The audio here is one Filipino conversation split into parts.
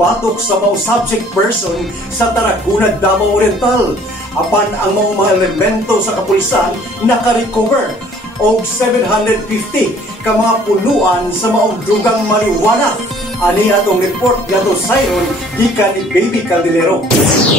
batok sa mga subject person sa Tarragona, Davao Oriental. Apan ang mga mga elemento sa kapulisan nakarecover og 750 ka mga punuan sa maong dugang marijuana. Ani atong report yato Siron gikan ni Baby Caldilero.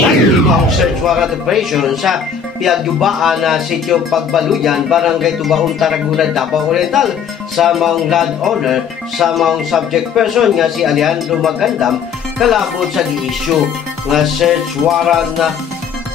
Ang warrant operation sa Piagyubaan na sitio Pagbaluyan, Barangay Tubaon, Tarragona, Davao Oriental. Sa maong land owner sa maong subject person nga si Alejandro Magandam kalabot sa gi-issue nga search warrant na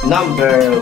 number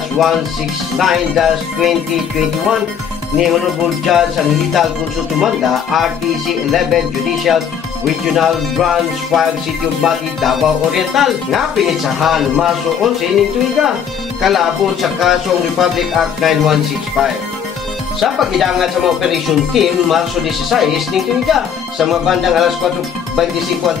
169-169-2021 ni Honorable Judge Angelita Alfonso Tumanda, RTC 11 Judicial Regional Branch 5 City of Mati, Davao Oriental. Nga pinitsahan Marso 11 ng tuiga. Kalabot sa kasong Republic Act 9165. Sa paghidangan sa mga operation team, Marso 16 ng tuiga. Sa mga bandang alas 4.25 ang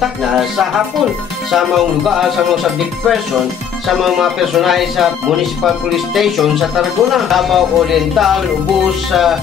takna sa hapon. Sa mga lugar sa mga subject person sa mga mga personahe sa Municipal Police Station sa Tarragona, Davao Oriental, ubos sa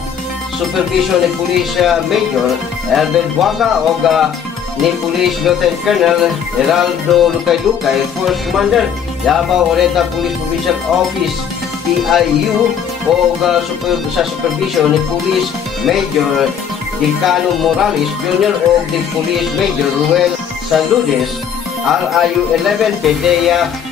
supervision ni Police Major Elben Buaga o uh, ni Police Lieutenant Colonel Heraldo Lucay-Lucay, Force Commander, Davao Oriental Police Provincial Office, PIU, o uh, super, sa supervision ni Police Major Dicano Morales Jr. o ni Police Major Ruel Sanludes, RIU 11 Pedea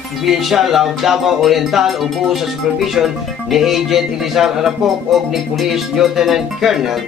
Provincial Lao Davao Oriental o buo sa supervision ni Agent Elizar Arapok o ni Police Lieutenant Colonel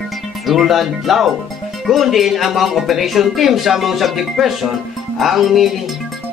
Roland Lau. Kundi ang mga operation team sa mga subject person ang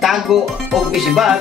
tago o bisibat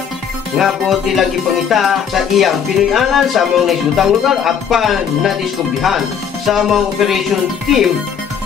nga po tilang ipangita sa iyang pinuyanan sa mga naisutang lugar apan na diskubihan sa mga operation team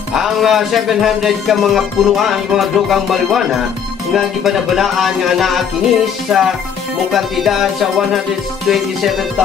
ang uh, ah, 700 ka mga punuan mga drogang marijuana nga gibanabanaan nga naa kini sa mong kantidad sa 127,500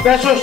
pesos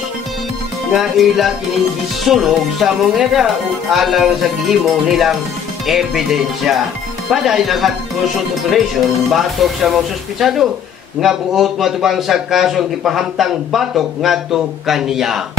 nga ila kining gisunog sa mong area ug alang sa gihimo nilang ebidensya. Paday ng hot pursuit operation batok sa mga suspitsado nga buot matubang sa kasong gipahamtang batok ngadto kaniya.